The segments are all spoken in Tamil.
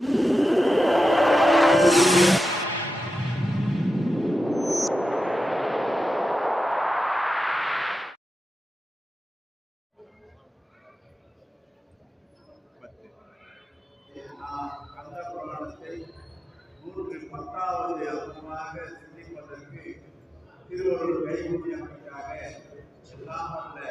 பத்து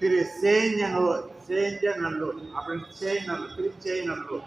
திரு சேஞ்சனூர் சேஞ்சநல்லூர் அப்படின்னு சேஞ்சநல்லூர் திருச்சேநல்லூர்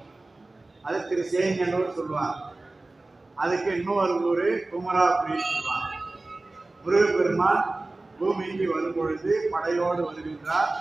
அது திரு சேஞ்சனூர் சொல்லுவாங்க. அதுக்கு இன்னொரு ஊர் குமராபுரின்னு சொல்லுவாங்க. முருகப்பெருமான் பூமிக்கு வரும் பொழுது படையோடு வருகின்றார்.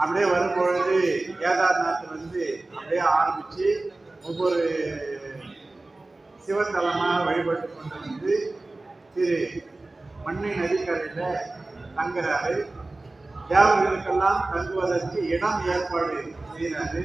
அப்படியே வரும் பொழுது கேதார்நாத்திலிருந்து அப்படியே ஆரம்பித்து ஒவ்வொரு சிவத்தலமாக வழிபட்டு கொண்டு வந்து திரு மண்ணை நதிக்கரையில் தங்குறாரு. தேவர்களுக்கெல்லாம் தங்குவதற்கு இடம் ஏற்பாடு செய்தாரு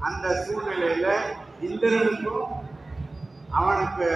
அந்த சூழ்நிலையில இந்திரனுக்கும் அவனுக்கு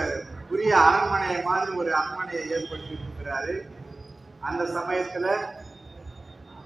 உரிய அரண்மனை மாதிரி ஒரு அரண்மனையை ஏற்படுத்தி இருக்கிறாரு அந்த சமயத்துல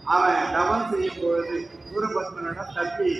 அவன் தவம் செய்யும் பொழுது சூரபத்மனிடம் தப்பி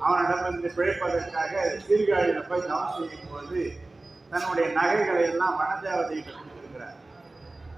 அவனிடமிருந்து பிழைப்பதற்காக சீர்காழியில போய் தவம் செய்யும் போது தன்னுடைய நகைகளை எல்லாம் வனதேவதைகிட்ட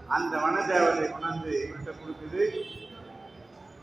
அந்த வனதேவதை உணர்ந்து இவர்கிட்ட கொடுக்குது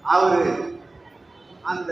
அவரு அந்த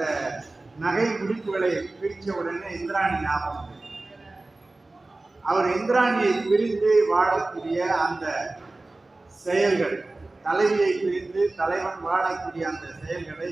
நகை முடிப்புகளை பிரிச்ச உடனே இந்திராணி ஞாபகம் அவர் இந்திராணியை பிரிந்து வாழக்கூடிய அந்த செயல்கள் தலைவியை பிரிந்து தலைவன் வாழக்கூடிய அந்த செயல்களை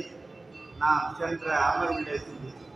நாம் சென்ற அமர்விலே சிந்தித்தோம்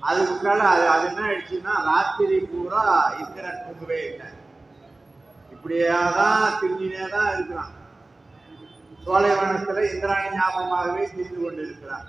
அதுக்குள்ளால அது அது என்ன ஆயிடுச்சுன்னா ராத்திரி பூரா இந்திரன் தூங்கவே இல்லை. இப்படியே தான் திரும்பினே தான் இருக்கிறான். சோலைவனத்துல இந்திராணி ஞாபகமாகவே திரிந்து கொண்டு இருக்கிறான்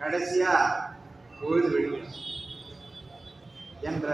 கடைசியா பொழுது வெளியிடுச்சு என்ற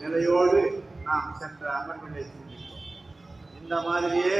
நிலையோடு நாம் சென்ற அமர்வினை சிந்தித்தோம் இந்த மாதிரியே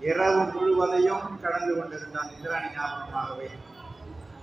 இரவு முழுவதையும் கடந்து கொண்டிருந்தான் இந்திராணி ஞாபகமாகவே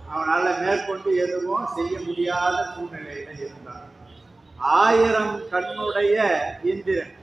அவனால் மேற்கொண்டு எதுவும் செய்ய முடியாத சூழ்நிலையில இருந்தான். ஆயிரம் கண்ணுடைய இந்திரன்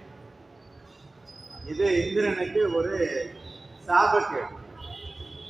இது இந்திரனுக்கு ஒரு சாபக்கேடு.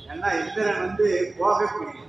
ஏன்னா இந்திரன் வந்து கோபப்பிரியம்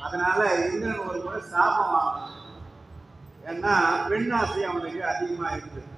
அதனால இந்திரன் ஒரு முறை சாபம் வாங்கணும் ஏன்னா பெண் ஆசை அவனுக்கு அதிகமாக இருந்தது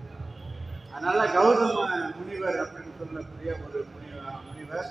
அதனால கௌதம முனிவர் அப்படின்னு சொல்லக்கூடிய ஒரு முனி- முனிவர்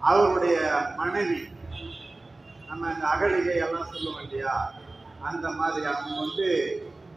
அவருடைய மனைவி நம்ம இந்த அகலிகை எல்லாம் சொல்லுவோம் இல்லையா? அந்த மாதிரி அவங்க வந்து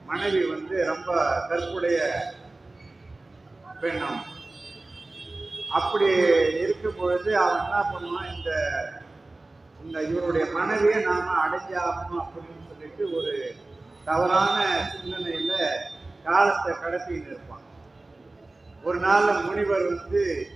மனைவி வந்து ரொம்ப கற்புடைய பெண்ணும். அப்படி இருக்கும் பொழுது அவன் என்ன பண்ணுவான் இந்த இந்த இவருடைய மனைவியை நாம அடைஞ்சாகணும் அப்படின்னு சொல்லிட்டு ஒரு தவறான சிந்தனையில காலத்தை கடத்தின்னு இருப்பான். ஒரு நாளில் முனிவர் வந்து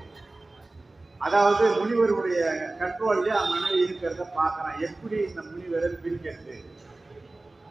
அதாவது முனிவருடைய கண்ட்ரோல்ல மனைவி இருக்கிறத பார்க்கறான். எப்படி இந்த முனிவரை பிரிக்கிறது?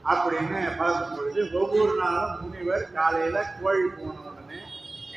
அப்படின்னு பார்க்கும் பொழுது ஒவ்வொரு நாளும் முனிவர் காலையில கோழி போனவன்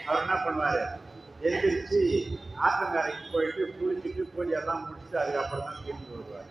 அவர் என்ன பண்ணுவார்? எந்திரிச்சு ஆற்றங்கரைக்கு போயிட்டு குளிச்சுட்டு பூஜையெல்லாம் முடிச்சுட்டு அதுக்கப்புறம் தான் திரும்பி வருவார்.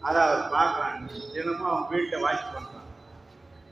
அதை அவர் பார்க்குறாங்க. தினமும் அவன் வீட்டை வாட்ச் பண்ணுறான்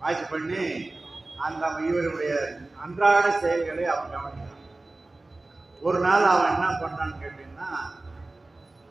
வாட்ச் பண்ணி அந்த இவருடைய அன்றாட செயல்களை அவன் கவனிக்கிறான் ஒரு நாள் அவன் என்ன பண்ணான்னு கேட்டீங்கன்னா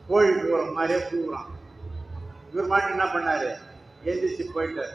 கோழி கூற மாதிரியே கூவுறான். இவர் மாட்டு என்ன பண்ணாரு? எந்திரிச்சு போயிட்டார்.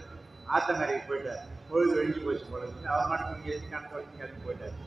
ஆத்தங்கரைக்கு போயிட்டார். பொழுது வெடிஞ்சு போச்சு போல அவர் மட்டும் இங்கே எதிர்த்து கணக்கு வச்சு கிளம்பி போயிட்டார்.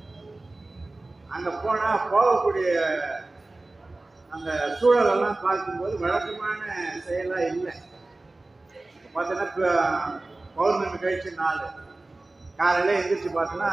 அங்கே போனால் போகக்கூடிய அந்த சூழலெல்லாம் பார்க்கும்போது வழக்கமான செயலாக இல்லை. இப்போ பார்த்தோன்னா இப்போ பௌர்ணமி கழிச்சு நாள். காலையில் எழுந்திரிச்சு பார்த்தோன்னா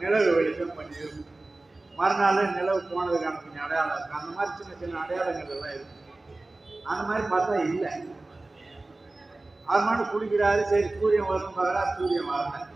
நிலவு வெளிச்சம் கொஞ்சம் இருக்கும். மறுநாள் நிலவு போனதுக்கான கொஞ்சம் அடையாளம் இருக்குது அந்த மாதிரி சின்ன சின்ன அடையாளங்கள் எல்லாம் இருக்கு. அந்த மாதிரி பார்த்தா இல்லை. அவர் மட்டும் குளிக்கிறாரு சரி சூரியன் வரும் பார்க்குறா சூரியன் வரல.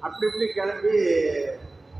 அப்படி இப்படி கிளம்பி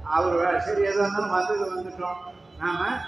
அவர் வே- சரி எதாக இருந்தாலும் வந்தது வந்துட்டோம். நாம்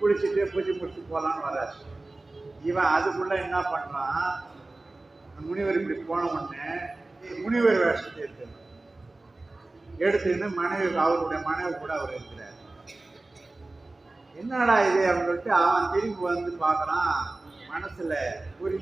குளிச்சுட்டு பூஜை முடிச்சு போகலான்னு வராரு. இவன் அதுக்குள்ளே என்ன பண்ணுறான் முனிவர் இப்படி போன உடனே முனிவர் வேஷத்தை எடுத்துறான் எடுத்துக்கின்னு மனைவி அவருடைய மனைவி கூட அவர் இருக்கிறார். என்னடா இது? அப்படின்னு சொல்லிட்டு அவன் திரும்பி வந்து பார்க்குறான். மனசுல குறி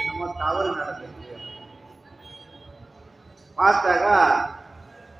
என்னமோ தவறு நடந்தது பார்த்தாக்கா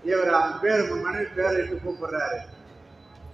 இவர் அவன் பேர் மனைவி பேர் இட்டு கூப்பிடுறாரு.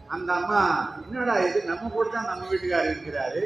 அந்த அம்மா என்னடா இது? நம்ம கூட தான் நம்ம வீட்டுக்காரர் இருக்கிறாரு.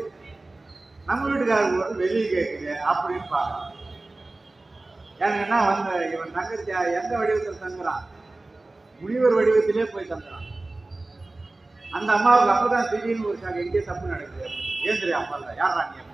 நம்ம வீட்டுக்காரர் வந்து வெளியே கேட்குது அப்படின்னு பார்க்கலாம் ஏன்னா வந்து இவன் தங்கச்சி எந்த வடிவத்தில் தங்குறான்? முனிவர் வடிவத்திலே போய் தங்குறான். அந்த அம்மாவுக்கு அப்பதான் திடீர்னு ஒரு சாங்க எங்கேயே தப்பு நடக்குது. அப்படின்னு. ஏன் தெரியும் அம்மா இல்லை யார் ராணியா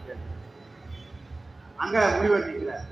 அங்க முடிவெடுக்கிறார்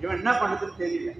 இவன் என்ன பண்ணுறதுன்னு தெரியல.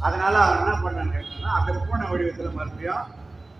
அதனால அவன் என்ன பண்ணான்னு கேட்டோம்னா அந்த பூனை வடிவத்தில் மறுபடியும்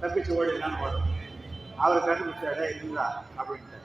தப்பிச்சு ஓடிடலான்னு ஓடும் அவர் கண்டுபிடிச்சாடே இருந்தா அப்படின்ட்டு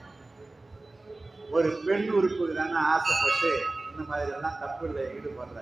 ஒரு பெண் உறுப்புக்கு தானே ஆசைப்பட்டு இந்த மாதிரி எல்லாம் தப்புல ஈடுபடுற.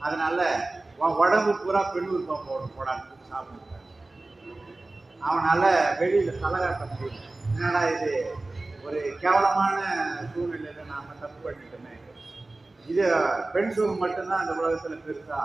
அதனால உன் உடம்பு பூரா பெண் உறுப்பா போடும் போடான்னு சாப்பிட்டு அவனால வெளியில தலை காட்ட முடியல. என்னடா இது? ஒரு கேவலமான சூழ்நிலையில நாம தப்பு பண்ணிட்டோமே. இது பெண் சுகம் மட்டும்தான் அந்த உலகத்தில் பெருசா.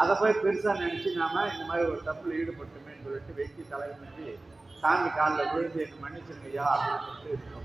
அதை போய் பெருசா நினைச்சு நாம இந்த மாதிரி ஒரு தப்பில் ஈடுபட்டுமேன்னு சொல்லிட்டு வெட்டி தலை சாமி காலில் விழுந்து என்ன மன்னிச்சிருங்கய்யா அப்படின்னு சொல்லிட்டு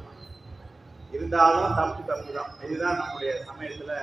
இருந்தாலும் தப்பு தப்பு தான் இதுதான் நம்முடைய சமயத்தில்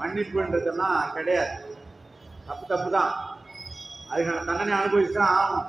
மன்னிப்புன்றதெல்லாம் கிடையாது. தப்பு தப்பு தான் அதுக்கான தண்டனை அனுபவிச்சு தான் ஆகணும்.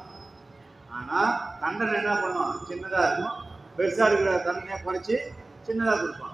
ஆனால் தண்டனை என்ன பண்ணுவோம் சின்னதாக இருக்கும். பெருசாக இருக்கிற தண்டனையை குறைச்சி சின்னதாக கொடுப்போம்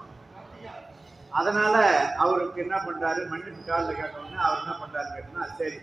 அதனால அவருக்கு என்ன பண்றாரு? மன்னிப்பு காலில் கேட்டோடனே அவர் என்ன பண்றாரு கேட்டோம்னா சரி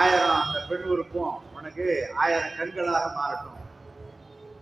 ஆயிரம் அந்த பெண் உறுப்பும் உனக்கு ஆயிரம் கண்களாக மாறட்டும்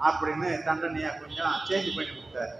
அப்படின்னு தண்டனையா கொஞ்சம் சேஞ்ச் பண்ணி கொடுத்தாரு.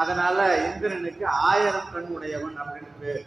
அதனால இந்திரனுக்கு ஆயிரம் கண் உடையவன் அப்படின்னு பேர்.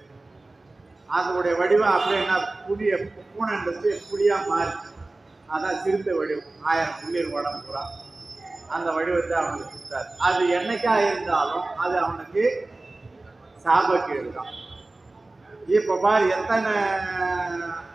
அதனுடைய வடிவம் அப்படியே என்ன புதிய பூனைன்றது புளியா மாறிச்சு. அதான் சிறுத்த வடிவம். ஆயிரம் புள்ளியர் உடம்பு அந்த வடிவத்தை அவனுக்கு கொடுத்தாரு. அது என்னைக்கா இருந்தாலும் அது அவனுக்கு சாபக்கேடு தான் இப்போ பாரு எத்தனை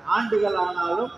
ஆண்டுகள் ஆனாலும்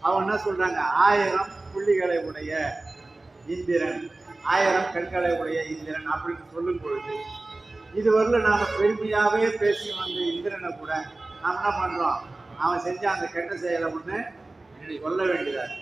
அவன் என்ன சொல்கிறாங்க ஆயிரம் புள்ளிகளை உடைய இந்திரன் ஆயிரம் கண்களை உடைய இந்திரன் அப்படின்னு சொல்லும் பொழுது இதுவரையில் நாம் பெருமையாகவே பேசி வந்த இந்திரனை கூட நாம் என்ன பண்ணுறோம் அவன் செஞ்ச அந்த கெட்ட செயலை ஒன்று சொல்ல வேண்டியதாக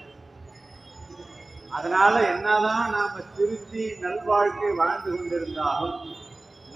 அதனால் அதனால என்னதான் நாம திருத்தி நல்வாழ்க்கை வாழ்ந்து கொண்டிருந்தாலும்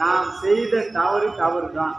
நாம் செய்த தவறு தவறு தான்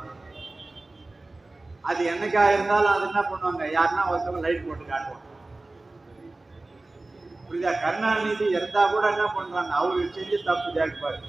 அது என்னைக்கா இருந்தாலும் அது என்ன பண்ணுவாங்க? யாருன்னா ஒருத்தவங்க லைட் போட்டு காட்டுவாங்க. புரியுதா? கருணாநிதி இருந்தா கூட என்ன பண்றாங்க? அவரு செஞ்சு தப்பு ஜாக்குப்பாரு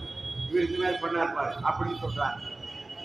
இவர் இந்த மாதிரி பண்ணார் பாரு அப்படின்னு சொல்றாங்க.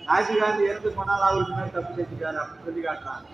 ராஜீவ்காந்தி இறந்து போனாலும் அவர் இந்த மாதிரி தப்பு செஞ்சுக்காரு அப்படின்னு சொல்லி காட்டுறாங்க.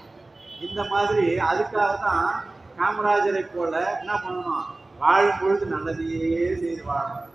இந்த மாதிரி அதுக்காக தான் காமராஜரை போல என்ன பண்ணணும்? வாழும் பொழுது நல்லதையே செய்து வாழணும்.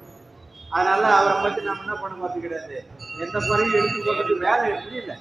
அதனால அவரை பத்தி நம்ம என்ன பண்ண போறது கிடையாது. எந்த குறையும் எடுத்து போட்டு வேலை எப்படி இல்லை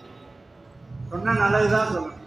சொன்னால் நல்லதுதான் சொல்லணும்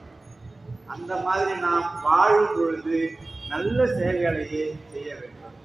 அந்த மாதிரி நாம் வாழும் பொழுது நல்ல செயல்களையே செய்ய வேண்டும்.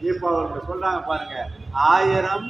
இப்போ அவர்கள் சொல்றாங்க பாருங்க. ஆயிரம்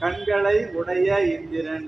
கண்களை உடைய இந்திரன்.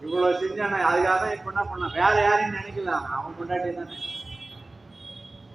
இவ்வளவு செஞ்சான அதுக்காக தான் இப்ப என்ன பண்ண? வேற யாரையும் நினைக்கலாம் அவன். கொண்டாட்டி தானே.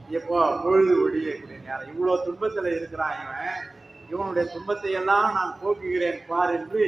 இப்போ பொழுது ஒடியக்கூடிய நேரம். இவ்வளவு துன்பத்துல இருக்கிறான் இவன். இவனுடைய துன்பத்தை எல்லாம் நான் போக்குகிறேன் பார் என்று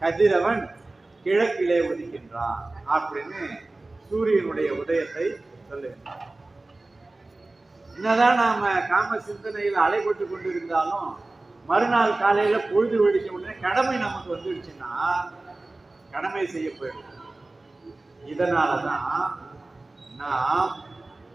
கதிரவன் கிழக்கிலே உதிக்கின்றான் அப்படின்னு சூரியனுடைய உதயத்தை சொல்லுகின்றான். என்னதான் நாம காம சிந்தனையில் அலைபட்டு கொண்டிருந்தாலும் மறுநாள் காலையில பொழுது வெடிச்ச உடனே கடமை நமக்கு வந்துடுச்சுன்னா கடமை செய்ய போயிடும் இதனாலதான் நாம்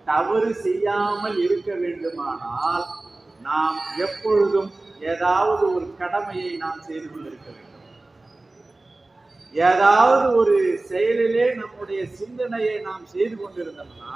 தவறு செய்யாமல் இருக்க வேண்டுமானால் நாம் எப்பொழுதும் ஏதாவது ஒரு கடமையை நாம் செய்து கொண்டிருக்க வேண்டும். ஏதாவது ஒரு செயலிலே நம்முடைய சிந்தனையை நாம் செய்து கொண்டிருந்தோம்னா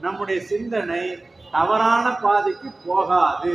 நம்முடைய சிந்தனை தவறான பாதைக்கு போகாது.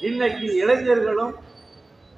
இன்னைக்கு இளைஞர்களும்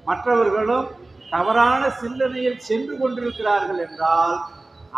மற்றவர்களும் தவறான சிந்தனையில் சென்று கொண்டிருக்கிறார்கள் என்றால்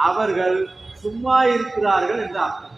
அவர்கள் சும்மா இருக்கிறார்கள் என்று அர்த்தம்.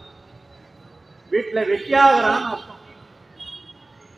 வீட்டில் வெட்டியாகிறான்னு அர்த்தம்.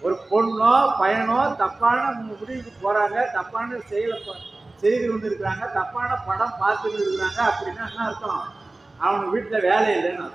ஒரு பொண்ணோ பையனோ தப்பான முடிவுக்கு போகிறாங்க தப்பான செயலை செய்து கொண்டு இருக்கிறாங்க தப்பான படம் பார்த்துட்டு இருக்கிறாங்க அப்படின்னா என்ன அர்த்தம்? அவனுக்கு வீட்டில் வேலை இல்லைன்னு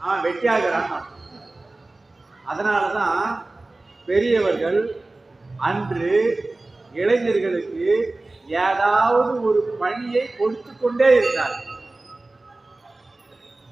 அவன் வெட்டியாகிறான்னு அதனால தான் பெரியவர்கள் அன்று இளைஞர்களுக்கு ஏதாவது ஒரு பணியை கொடுத்து கொண்டே இருந்தார்கள்.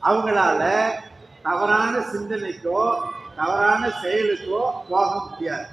அவங்களால தவறான சிந்தனைக்கோ தவறான செயலுக்கோ போக முடியாது.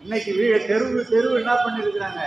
இன்னைக்கு வீடு தெருவு தெருவு என்ன பண்ணிருக்கிறாங்க?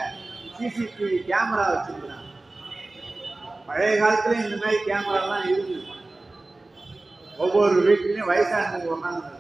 சிசிடிவி கேமரா வச்சிருக்கிறாங்க. பழைய காலத்துல இந்த மாதிரி கேமராலாம் இருந்தது. ஒவ்வொரு வீட்லயும் வயசானவங்க உட்காந்து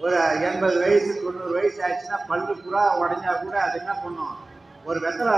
ஒரு எண்பது வயசு தொண்ணூறு வயசு ஆச்சுன்னா பல்லு புறா உடஞ்சா கூட அது என்ன பண்ணும்? ஒரு வெத்தலை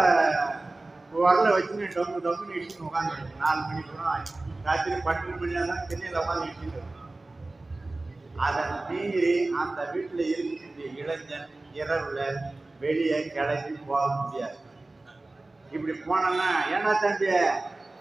வரல வச்சுன்னு டொங்கு டொங்குன்னு இடிச்சுன்னு உட்காந்து நாலு மணி கூட ராத்திரி பன்னெண்டு மணி நேரம் சென்னையில் உட்காந்து இடிச்சுட்டு அதை மீறி அந்த வீட்டில் இருக்கக்கூடிய இளைஞன் இரவுல வெளியே கிளம்பி போக முடியாது. இப்படி போனோன்னா ஏன்னா தம்பி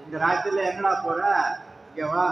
இந்த ராத்திரியில் என்னடா போகிற இங்கே வா.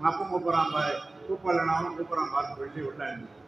மப்பம் அப்பா கூப்பிடுறான் பாரு. கூப்பிடலனாவும் கூப்பிட்றான் பாரு சொல்லி உள்ள அனுப்பி.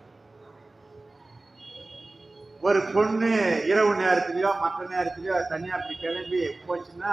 ஒரு பொண்ணு இரவு நேரத்துலயோ மற்ற நேரத்துலயோ தனியா அப்படி கிளம்பி போச்சுன்னா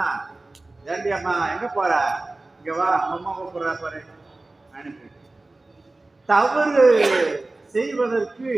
ஏண்டி அம்மா எங்க போற? இங்க வா அம்மா கூப்பிடுறா பாரு அனுப்பி தவறு செய்வதற்கு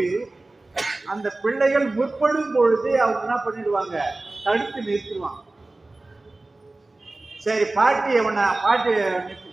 அந்த பிள்ளைகள் முற்படும் பொழுது அவங்க என்ன பண்ணிடுவாங்க? தடுத்து நிறுத்துவாங்க சரி பாட்டி அவனை பாட்டி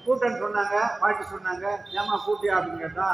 கூட்டன்னு சொன்னாங்க பாட்டி சொன்னாங்க ஏமா கூட்டி அப்படின்னு கேட்டா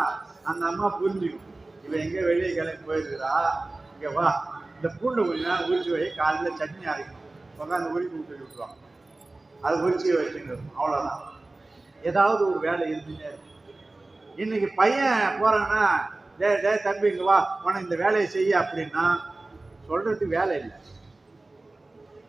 அந்த அம்மா புரிஞ்சுக்கும். இவன் எங்க வெளியே கிளம்பி போயிருக்கிறா? ஓகேவா? வா இந்த பூண்டு கொஞ்ச நேரம் உரிச்சு வை. காலையில் சட்னி அரைக்கணும். உட்காந்து உரிச்சு விட்டு விட்டுருவாங்க. அது உரிச்சு வச்சுட்டு இருக்கும் அவ்வளோதான் ஏதாவது ஒரு வேலை இருந்துன்னே இருக்கும் இன்னைக்கு பையன் போகிறான்னா டே டே தம்பி இங்கே வா. உனக்கு இந்த வேலையை செய்ய அப்படின்னா சொல்கிறதுக்கு வேலை இல்லை.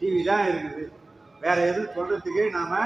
டிவி தான் இருக்குது. வேற எதுவும் சொல்கிறதுக்கே நாம்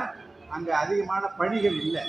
அங்கே அதிகமான பணிகள் இல்லை.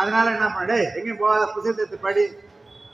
அதனால என்ன பண்ண டேய் எங்கேயும் போகாத. புத்தகத்தை படி.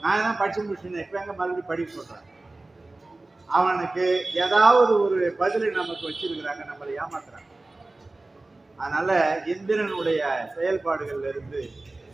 நான் தான் படிச்சு முடிச்சுனேன் இப்போ எங்கே மறுபடியும் படிக்க சொல்கிறேன் அவனுக்கு ஏதாவது ஒரு பதிலை நமக்கு வச்சிருக்கிறாங்க நம்மளை ஏமாத்துறாங்க. அதனால இந்திரனுடைய செயல்பாடுகள்ல இருந்து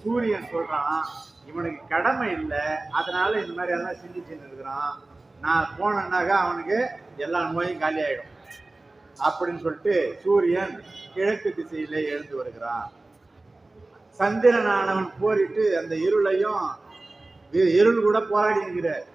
சூரியன் சொல்றான் இவனுக்கு கடமை இல்லை அதனால இந்த மாதிரி எல்லாம் சிந்திச்சுன்னு இருக்கிறான். நான் போனேன்னாக்கா அவனுக்கு எல்லா நோயும் காலியாயிடும். அப்படின்னு சொல்லிட்டு சூரியன் கிழக்கு திசையிலே எழுந்து வருகிறான். சந்திரனானவன் போரிட்டு அந்த இருளையும் இருள் கூட போராடி இருக்கிறார்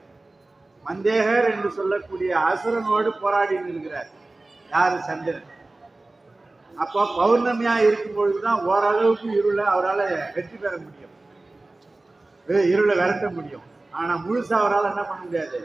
மந்தேகர் என்று சொல்லக்கூடிய அசுரனோடு போராடி இருக்கிறார் யார் சந்திரன்? அப்போ பௌர்ணமியா இருக்கும் பொழுதுதான் ஓரளவுக்கு இருளை அவரால் வெற்றி பெற முடியும். இருளை விரட்ட முடியும். ஆனால் முழுசா அவரால் என்ன பண்ண முடியாது?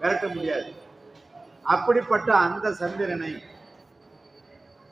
விரட்ட முடியாது. அப்படிப்பட்ட அந்த சந்திரனை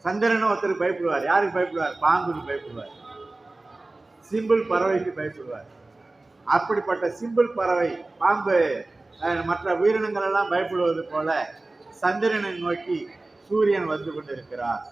சந்திரனை ஒருத்தருக்கு பயப்படுவார். யாருக்கு பயப்படுவார்? பாம்புக்கு பயப்படுவார். சிம்பிள் பறவைக்கு பயப்படுவார். அப்படிப்பட்ட சிம்பிள் பறவை பாம்பு மற்ற உயிரினங்கள் எல்லாம் பயப்படுவது போல சந்திரனை நோக்கி சூரியன் வந்து கொண்டிருக்கிறார்.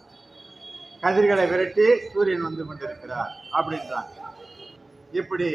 கதிர்களை விரட்டி சூரியன் வந்து கொண்டிருக்கிறார் அப்படின்றாங்க. இப்படி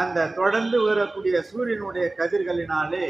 அந்த தொடர்ந்து வரக்கூடிய சூரியனுடைய கதிர்களினாலே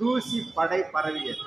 தூசி படை பரவியது.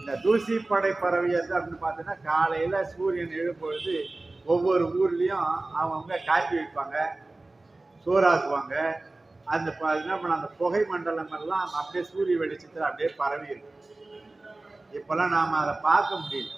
இந்த தூசி படை பரவியது அப்படின்னு பார்த்தீங்கன்னா காலையில சூரியன் எழும்பொழுது ஒவ்வொரு ஊர்லயும் அவங்கவுங்க காப்பி வைப்பாங்க சோறாக்குவாங்க அந்த என்ன பண்ண அந்த புகை மண்டலம் எல்லாம் அப்படியே சூரிய வெளிச்சத்தில் அப்படியே பரவி இருக்கு. இப்போல்லாம் நாம் அதை பார்க்க முடியல.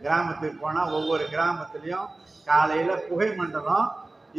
கிராமத்துக்கு போனால் ஒவ்வொரு கிராமத்துலேயும் காலையில் புகை மண்டலம்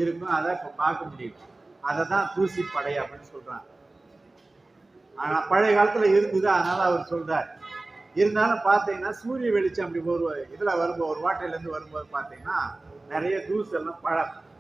இருக்கும் அதை இப்போ பார்க்க முடியும் அதை தான் தூசி படை அப்படின்னு சொல்கிறாங்க ஆனால் பழைய காலத்தில் இருந்தது அதனால் அவர் சொல்கிறார் இருந்தாலும் பார்த்தீங்கன்னா சூரிய வெளிச்சம் அப்படி ஒரு இதில் வரும்போது ஒரு வாட்டையிலேருந்து வரும்போது பார்த்தீங்கன்னா நிறைய தூசெல்லாம் பழ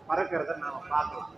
பறக்கிறத நம்ம பார்க்கலாம்.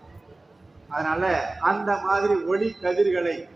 அதனால அந்த மாதிரி ஒளி கதிர்களை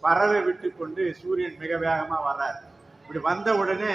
பறவை விட்டு கொண்டு சூரியன் மிக வேகமா வர்றார். இப்படி வந்த உடனே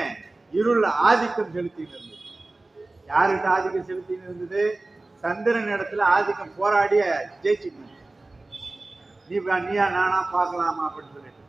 இருள் ஆதிக்கம் செலுத்தின்னு இருந்தது. யாருக்கிட்ட ஆதிக்கம் செலுத்தின்னு இருந்தது? சந்திரன் இடத்துல ஆதிக்கம் போராடிய ஜெயிச்சுட்டு நீ நீயா நானா பார்க்கலாமா அப்படின்னு சொல்லிட்டு.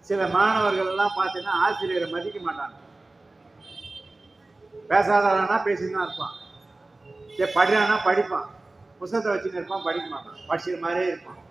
சில மாணவர்கள் எல்லாம் பார்த்தீங்கன்னா ஆசிரியரை மதிக்க மாட்டாங்க. பேசாதானா பேசின்னு தான் இருப்பான். சரி படிறானா படிப்பான். புத்தகத்தை வச்சுன்னு இருப்பான் படிக்க மாட்டான். படிச்சிற மாதிரியே இருப்பான்.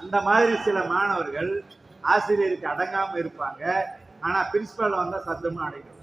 அந்த மாதிரி சில மாணவர்கள் ஆசிரியருக்கு அடங்காம இருப்பாங்க. ஆனா பிரின்சிபால் வந்தா சத்தமும் அடைக்கும்.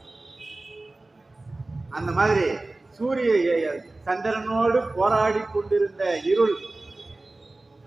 அந்த மாதிரி சூரிய சந்திரனோடு போராடி கொண்டிருந்த இருள்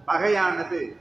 பகையானது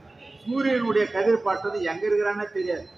சூரியனுடைய கதிர் பாட்டது எங்க இருக்கிறானே தெரியாது.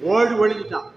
ஓடி ஒழிஞ்சிட்டான்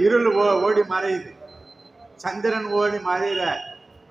இருள் ஓ- ஓடி மறையுது. சந்திரன் ஓடி மறையிற.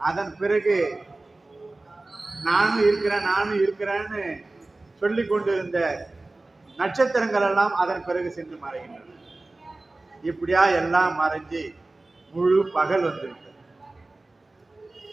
அதன் பிறகு நானும் இருக்கிறேன் நானும் இருக்கிறேன்னு சொல்லி கொண்டிருந்த நட்சத்திரங்கள் எல்லாம் அதன் பிறகு சென்று மறைகின்றன. இப்படியா எல்லாம் மறைஞ்சு முழு பகல் வந்துவிட்டது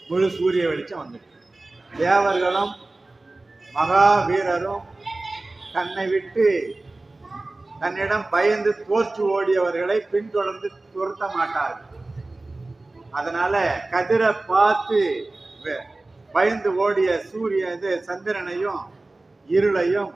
முழு சூரிய வெளிச்சம் வந்துவிட்டது தேவர்களும் மகாவீரரும் தன்னை விட்டு தன்னிடம் பயந்து தோற்று ஓடியவர்களை பின்தொடர்ந்து துரத்த மாட்டார்கள் அதனால கதிரை பார்த்து பயந்து ஓடிய சூரிய இது சந்திரனையும் இருளையும்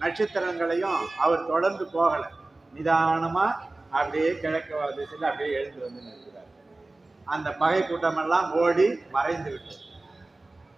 நட்சத்திரங்களையும் அவர் தொடர்ந்து போகல. நிதானமா அப்படியே கிழக்கு திசையில் அப்படியே எழுந்து வந்து நிற்கிறார். அந்த பகை கூட்டமெல்லாம் ஓடி மறைந்து விட்டது.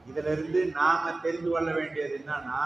இதிலிருந்து நாம தெரிந்து கொள்ள வேண்டியது என்னன்னா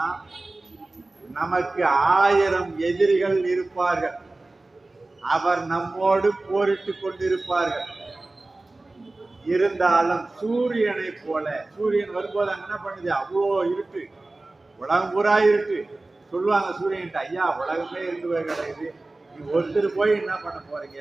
நமக்கு ஆயிரம் எதிரிகள் இருப்பார்கள். அவர் நம்மோடு போரிட்டு கொண்டிருப்பார்கள். இருந்தாலும் சூரியனை போல. சூரியன் வரும்போது அங்க என்ன பண்ணுது? அவ்வளோ இருட்டு. உலகம் பூரா இருட்டு. சொல்லுவாங்க சூரியன்ட்ட ஐயா உலகமே இருந்து கிடையாது நீ ஒருத்தர் போய் என்ன பண்ண போறீங்க?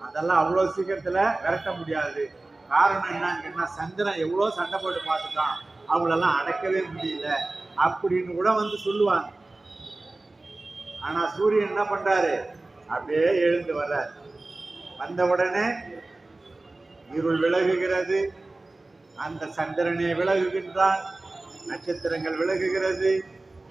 அதெல்லாம் அவ்வளோ சீக்கிரத்துல விரட்ட முடியாது. காரணம் என்னன்னு கேட்டா சந்திரன் எவ்வளோ சண்டை போட்டு பார்த்துட்டான். அவங்களெல்லாம் அடக்கவே முடியல. அப்படின்னு கூட வந்து சொல்லுவாங்க. ஆனா சூரியன் என்ன பண்றாரு? அப்படியே எழுந்து வர்றார். வந்த உடனே இருள் விலகுகிறது. அந்த சந்திரனே விலகுகின்றான். நட்சத்திரங்கள் விலகுகிறது.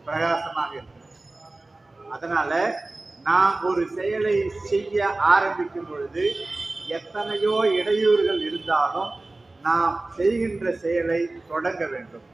பிரகாசமாக இருக்கிறது அதனால நாம் ஒரு செயலை செய்ய ஆரம்பிக்கும் பொழுது எத்தனையோ இடையூறுகள் இருந்தாலும் நாம் செய்கின்ற செயலை தொடங்க வேண்டும்.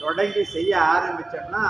தொடங்கி செய்ய ஆரம்பிச்சோம்னா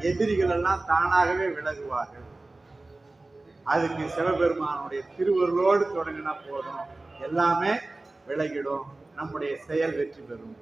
எதிரிகள் எல்லாம் தானாகவே விலகுவார்கள். அதுக்கு சிவபெருமானுடைய திருவருளோடு தொடங்கினா போதும். எல்லாமே விலகிடும். நம்முடைய செயல் வெற்றி பெறும்.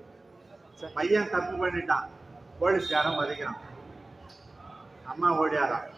ச- பையன் தப்பு பண்ணிட்டான். போலீஸ்காரன் மதிக்கிறான். அம்மா ஓடியாராம்.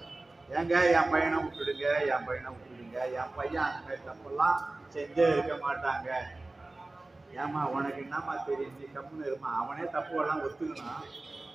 ஏங்க என் பையனை விட்டுடுங்க என் பையனை விட்டுடுங்க என் பையன் அந்த மாதிரி தப்பெல்லாம் செஞ்சே இருக்க மாட்டாங்க. ஏம்மா உனக்கு என்னம்மா தெரியும்? நீ கம்முன்னு இருமா? அவனே தப்புவெல்லாம் ஒத்துக்கணும்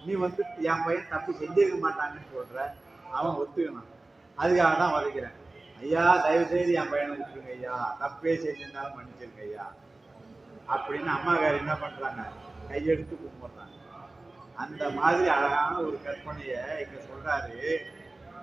நீ வந்து என் பையன் தப்பு செஞ்சிருக்க மாட்டாங்கன்னு சொல்ற. அவன் ஒத்துக்கணும் அதுக்காக தான் வதைக்கிறேன் ஐயா தயவு செய்து என் பையனை விட்டுருங்க ஐயா. தப்பே செஞ்சிருந்தாலும் மன்னிச்சிருங்க ஐயா. அப்படின்னு அம்மாக்கார் என்ன பண்றாங்க? கையெடுத்து கும்பிடுறாங்க. அந்த மாதிரி அழகான ஒரு கற்பனையை இங்க சொல்றாரு.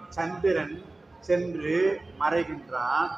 சந்திரன் சென்று மறைகின்றான்.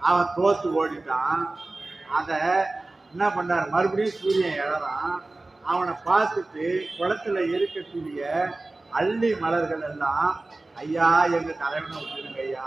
அவன் தோத்து ஓடிட்டான். அதை என்ன பண்ணார் மறுபடியும் சூரியன் எழறான். அவனை பார்த்துட்டு குளத்துல இருக்கக்கூடிய அள்ளி மலர்கள் எல்லாம் ஐயா எங்க தலைவனை விட்டுடுங்க ஐயா.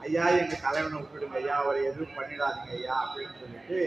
ஐயா எங்க தலைவனை விட்டுடுங்க ஐயா. அவரை எதுவும் பண்ணிடாதீங்க ஐயா அப்படின்னு சொல்லிட்டு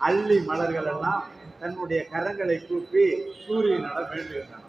அள்ளி மலர்கள் எல்லாம் தன்னுடைய கரங்களை கூப்பி சூரியனோட வேண்டுகின்றன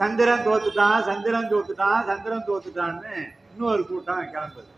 சந்திரன் தோத்துட்டான் சந்திரன் தோத்துட்டான் சந்திரன் தோத்துட்டான்னு இன்னொரு கூட்டம் கிளம்புது.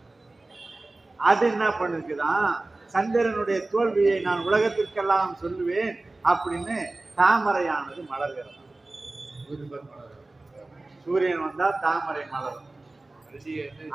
அது என்ன பண்ணிருக்குதான் சந்திரனுடைய தோல்வியை நான் உலகத்திற்கெல்லாம் சொல்லுவேன் அப்படின்னு தாமரையானது மலர்கிறது. சூரியன் வந்தா தாமரை மலரும்.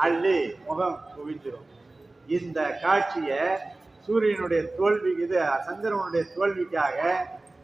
அள்ளி முகம் குவிஞ்சிரும். இந்த காட்சியை சூரியனுடைய தோல்வி இது சந்திரனுடைய தோல்விக்காக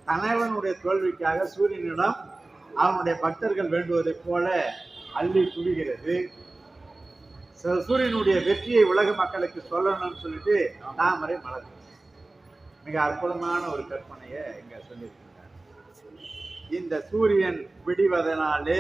தலைவனுடைய தோல்விக்காக சூரியனிடம் அவனுடைய பக்தர்கள் வேண்டுவதைப் போல அள்ளி குவிகிறது. சூரியனுடைய வெற்றியை உலக மக்களுக்கு சொல்லணும்னு சொல்லிட்டு தாமரை மலர் மிக அற்புதமான ஒரு கற்பனையை இங்க சொல்லியிருக்கிறார். இந்த சூரியன் விடிவதனாலே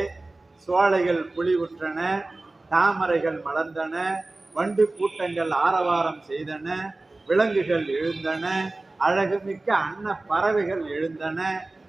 சோலைகள் புலிவுற்றன தாமரைகள் மலர்ந்தன வண்டு கூட்டங்கள் ஆரவாரம் செய்தன விலங்குகள் எழுந்தன அழகுமிக்க அன்ன பறவைகள் எழுந்தன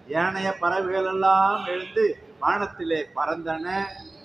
ஏனைய பறவைகள் எல்லாம் எழுந்து வானத்திலே பறந்தன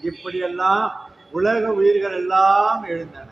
இப்படியெல்லாம் உலக உயிர்கள் எல்லாம் எழுந்தன.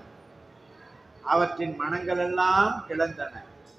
அவற்றின் மனங்கள் எல்லாம் கிளந்தன.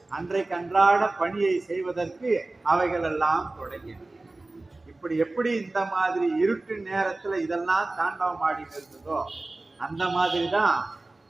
அன்றைக்கு அன்றாட பணியை செய்வதற்கு அவைகளெல்லாம் தொடங்கின. இப்படி எப்படி இந்த மாதிரி இருட்டு நேரத்துல இதெல்லாம் தாண்டவம் ஆடிட்டு இருந்ததோ அந்த மாதிரி தான்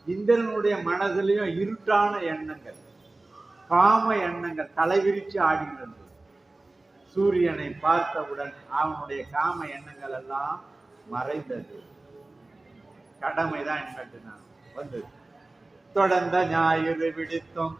இந்திரனுடைய மனதிலையும் இருட்டான எண்ணங்கள் காம எண்ணங்கள் தலைவிரிச்சு ஆடிட்டு இருந்தது. சூரியனை பார்த்தவுடன் அவனுடைய காம எண்ணங்கள் எல்லாம் மறைந்தது. கடமைதான் என்ன வந்தது. தொடர்ந்த ஞாயிறு விடுத்தும்.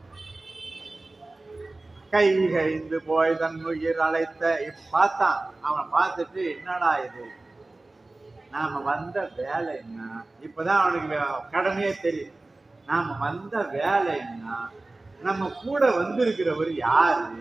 கை கைந்து போய் தன் உயிர் அழைத்த பார்த்தான் அவன் பார்த்துட்டு என்னடா இது? நாம வந்த வேலை என்ன? இப்பதான் அவனுக்கு கடமையே தெரியும் நாம வந்த வேலை என்ன? நம்ம கூட வந்திருக்கிறவர் யாரு?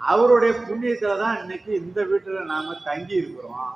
அவருடைய புண்ணியத்துல தான் இன்னைக்கு இந்த வீட்டுல நாம தங்கி இருக்கிறோம்.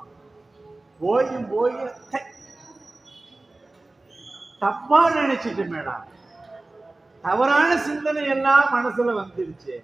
போயும் போய் தப்பா நினைச்சிட்டு மேடம் தவறான சிந்தனை எல்லாம் மனசுல வந்துருச்சு.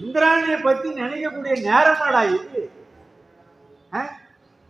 இந்திராணியை பத்தி நினைக்கக்கூடிய நேரமாடா இது?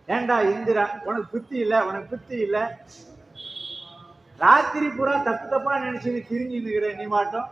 ஏண்டா இந்திரா உனக்கு புத்தி இல்ல உனக்கு புத்தி இல்ல? ராத்திரி பூரா தப்பு தப்பா நினைச்சு திரிஞ்சு நிற்கிற நீ மாட்டோம்.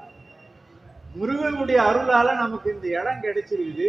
முருகனுடைய அருளால நமக்கு இந்த இடம் கிடைச்சிருக்குது.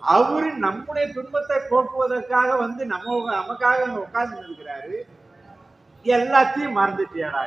அவரு நம்முடைய துன்பத்தை போக்குவதற்காக வந்து நம்ம நமக்காக அங்க உட்கார்ந்து இருக்கிறாரு. எல்லாத்தையும் மறந்துட்டியாடா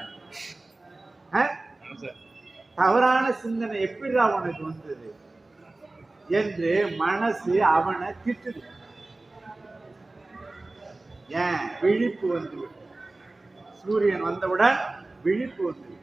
தவறான சிந்தனை எப்படிடா உனக்கு வந்தது? என்று மனசு அவனை திட்டுது. ஏன்? விழிப்பு வந்து சூரியன் வந்தவுடன் விழிப்பு வந்து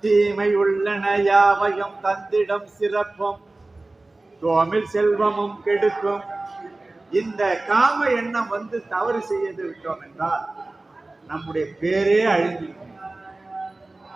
தீமை உள்ளன யாவையும் தந்திடம் சிறப்பும் தோமில் செல்வமும் கெடுக்கும். இந்த காம எண்ணம் வந்து தவறு செய்து விட்டோம் என்றால் நம்முடைய பேரே அழிந்து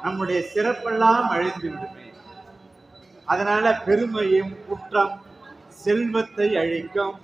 நம்முடைய சிறப்பெல்லாம் அழிந்து விடுமே. அதனால பெருமையும் குற்றம் செல்வத்தை அழிக்கும்.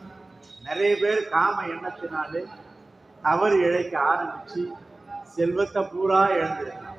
நிறைய பேர் காம எண்ணத்தினாலே தவறு இழைக்க ஆரம்பிச்சு செல்வத்தை பூரா இழந்திருக்காங்க.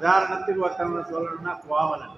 உதாரணத்துக்கு ஒருத்தவங்க சொல்லணும்னா கோவலன்.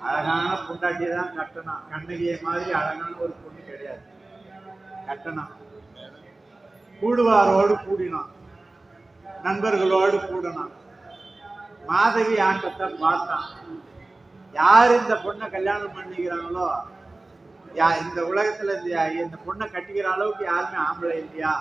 அழகான பொண்டாட்டியை தான் கட்டணும். கண்ணகியை மாதிரி அழகான ஒரு பொண்ணு கிடையாது. கட்டணம். கூடுவாரோடு கூடினான் நண்பர்களோடு கூடணும். மாதவி ஆட்டத்தை பார்த்தான் யார் இந்த பொண்ணை கல்யாணம் பண்ணிக்கிறாங்களோ யா இந்த உலகத்துல இந்த இந்த பொண்ணை கட்டிக்கிற அளவுக்கு யாருமே ஆம்பளை இல்லையா?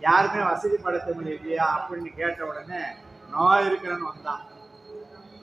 யாருமே வசதி படுத்த இல்லையா? அப்படின்னு கேட்ட உடனே நோய் இருக்கிறேன்னு வந்தான்.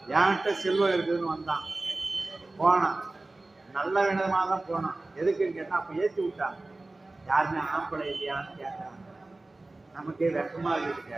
என்கிட்ட செல்வம் இருக்குதுன்னு வந்தான். போனான். நல்ல விதமாக தான் போனான். எதுக்குன்னு கேட்டா அப்ப ஏற்றி விட்டாங்க யாருமே ஆம்பளை இல்லையான்னு கேட்டாங்க நமக்கே வெக்கமாக இருக்க.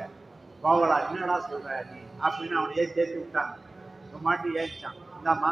கோவலா என்னடா சொல்ற நீ? அப்படின்னு அவனை ஏற்றி ஏற்றி விட்டாங்க. இப்போ மாட்டி ஏறிச்சான் இந்தாம்மா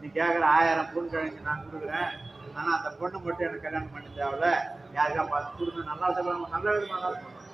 நீ கேட்குற ஆயிரம் பொருள் கிழங்கு நான் கொடுக்குறேன். ஆனால் அந்த பொண்ணு மட்டும் எனக்கு கல்யாணம் பண்ண தேவையில்ல. யாருக்கா பார்த்து கொடுங்க. நல்லா சொல்லுவாங்க நல்ல விதமாக தான் சொல்லுவாங்க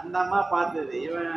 அந்த அம்மா பார்த்தது இவன்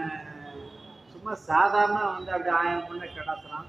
சும்மா சாதாரண வந்து அப்படி ஆயிரம் பொண்ணை கிடத்துறான்.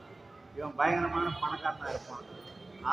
இவன் பயங்கரமான பணக்காரனாக இருப்பான்.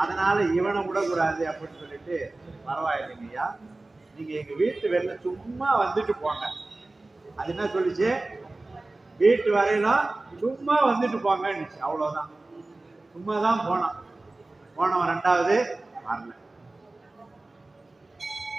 அதனால இவனை விடக்கூடாது அப்படின்னு சொல்லிட்டு பரவாயில்லைங்கய்யா. நீங்கள் எங்கள் வீட்டு வெளில சும்மா வந்துட்டு போங்க. அது என்ன சொல்லிச்சு? வீட்டு வரையிலும் சும்மா வந்துட்டு போங்கன்னு அவ்வளவுதான். சும்மா தான் போனான் போனவன் ரெண்டாவது வரல.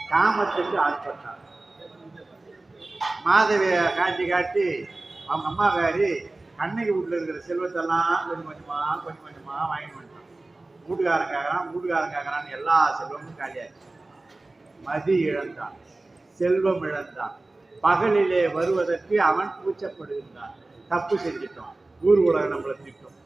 காமத்துக்கு ஆட்பட்டான் மாதவிய காட்டி காட்டி அவங்க அம்மாக்காரி கண்ணகி வீட்டுல இருக்கிற செல்வத்தெல்லாம் கொஞ்சம் கொஞ்சமா கொஞ்சம் கொஞ்சமா வாங்கி வந்துட்டான். வீட்டுக்காரன் கேட்கறான் வீட்டுக்காரன் கேட்கறான்னு எல்லா செல்வமும் காலியாச்சு. மதி இழந்தான். செல்வம் இழந்தான். பகலிலே வருவதற்கு அவன் கூச்சப்படுகின்றான். தப்பு செஞ்சிட்டோம். ஊர் உலகம் நம்மளை திட்டம்.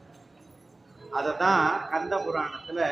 அதை தான் கந்த புராணத்தில்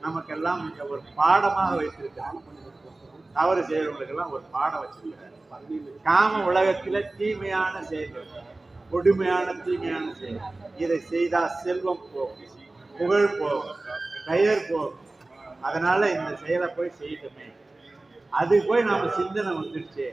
நமக்கெல்லாம் இங்க ஒரு பாடமாக வைத்திருக்கிறான் தவறு செய்கிறவங்களுக்கெல்லாம் ஒரு பாடம் வச்சிருக்கிறார். காம உலகத்தில் தீமையான செயல்கள் கொடுமையான தீமையான செயல் இதை செய்தால் செல்வம் போகும் புகழ் போகும் பெயர் போகும். அதனால இந்த செயலை போய் செய்யட்டுமே. அது போய் நம்ம சிந்தனை வந்துடுச்சு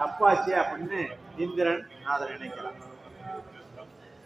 தப்பாச்சு அப்படின்னு இந்திரன் அதை நினைக்கிறான்.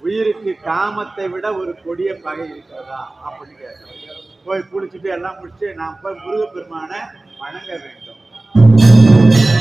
உயிருக்கு காமத்தை விட ஒரு கொடிய பகை இருக்கிறதா அப்படின்னு கேட்கிறான். போய் குளிச்சுட்டு எல்லாம் முடிச்சு நாம் போய் முருகப்பெருமானை வணங்க வேண்டும்.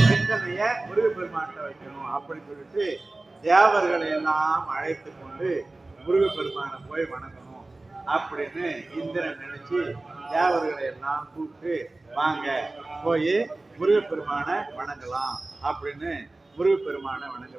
சிந்தனைய முருகப்பெருமான்கிட்ட வைக்கணும் அப்படின்னு சொல்லிட்டு தேவர்களை எல்லாம் அழைத்து கொண்டு முருகப்பெருமானை போய் வணங்கணும் அப்படின்னு இந்திரன் நினைச்சு தேவர்களை எல்லாம் கூப்பிட்டு வாங்க. போய் முருகப்பெருமானை வணங்கலாம் அப்படின்னு முருகப்பெருமானை வணங்க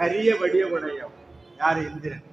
கரிய வடிய உடையம். யாரு? இந்திரன்.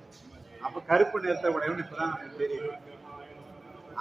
அப்ப கருப்பு நிறுத்த உடையவன் இப்பதான் நமக்கு தெரியும்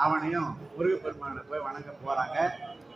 அவனையும் முருகப்பெருமானை போய் வணங்க போறாங்க.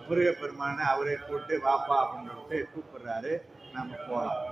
முருகப்பெருமானை அவரே கூப்பிட்டு வாப்பா அப்படின்னு சொல்லிட்டு கூப்பிடுறாரு. நம்ம போகலாம்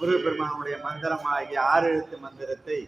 முருகப்பெருமானுடைய மந்திரம் ஆகிய ஆறு எழுத்து மந்திரத்தை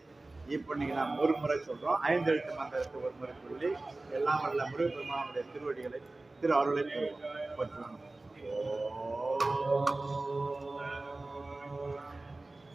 இப்போ இன்னைக்கு நாம் ஒரு முறை சொல்கிறோம் ஐந்து எழுத்து மந்திரத்தை ஒரு முறை சொல்லி எல்லாம் வல்ல முருகப்பெருமானுடைய திருவடிகளை திரு அருளை பெறுவோம்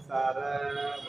சரவ